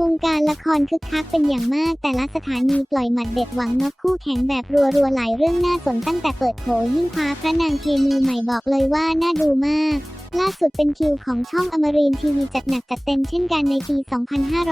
วงการละครคึกคักเป็นอย่างมาก แต่ละสถานีปล่อยหมัดเด็ดหวังนกคู่แข่งแบบรัวๆหลายเรื่องน่าสนตั้งแต่เปิดโผยิ่งคว้าพระนางเคมีใหม่บอกเลยว่าน่าดูมากล่าสุดเป็นคิวของช่องอมรินทีวีจัดหนักจัดเต็มเช่นกันในปี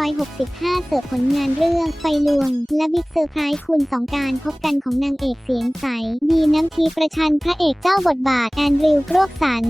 2565 เสิร์ฟผลงานเรื่องไฟลวง และบิ๊กเซอร์ไพรส์คุณสองการพบกันของนางเอกเสียงใสบีน้ำทีประชันพระเอกเจ้าบทบาทแอนดริวโกรกสัน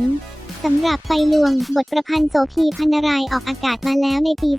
สำหรับไฟลวง บทประพันธ์โสภีพันนารายออกอากาศมาแล้วในปี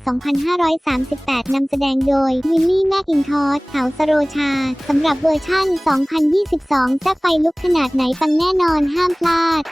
2538 นำแสดงโดย วิลลี่แมกอินทอสเถาสโรชา สำหรับเวอร์ชั่น 2022 จะไฟลุกขนาดไหนฟังแน่นอนห้ามพลาด